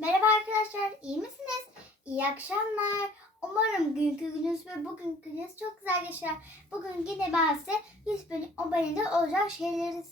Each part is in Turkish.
Merhaba arkadaşlar, iyi misiniz? İyi akşamlar. Umarım günkü gününüz ve bugünkü gününüz çok güzel geçer. Bugün yine ben size 100 bin abonede olacak şeyleri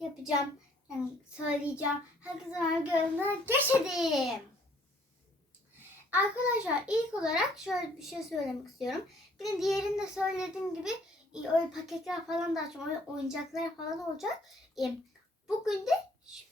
yapacağım. Yani söyleyeceğim. Herkese merhaba geçelim. Arkadaşlar ilk olarak şöyle bir şey söylemek istiyorum. Bir de diğerinde söylediğim gibi öyle paketler falan da açacağım. Öyle oyuncaklar falan olacak. E, Bugün de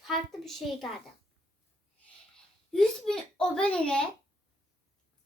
farklı bir şey geldi. 100 bin aboneye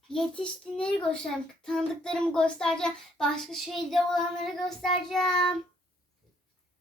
yetiştiğinleri göstereceğim. Tanıdıklarımı göstereceğim. Başka şeyde olanları göstereceğim.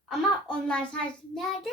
Ama onlar sadece nerede?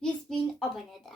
100 bin abonede.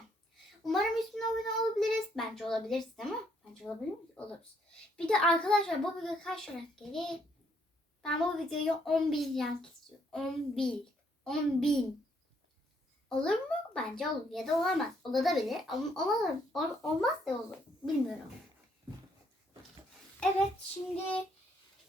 Umarım 100 bin abone olabiliriz. Bence olabiliriz değil mi? Bence olabilir? Oluruz. Bir de arkadaşlar bu video kaç like? Ben bu videoyu 10 bin like istiyorum. 10 bin. 10 bin. Olur mu? Bence olur. Ya da olamaz. Olabilir. Ol, olamaz. Ol, olmaz da olur. Bilmiyorum. Evet şimdi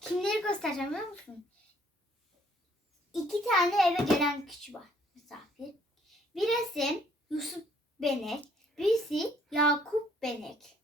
kimleri göstereceğim biliyor musun? İki tane eve gelen kişi var. Misafir. Birisi Yusuf Benek. Birisi Yakup Benek.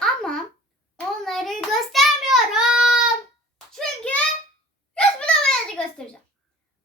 Ama onları göstermiyorum. Çünkü 100 bin abonede göstereceğim.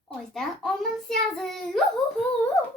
O yüzden olmanız lazım. Uhuhu.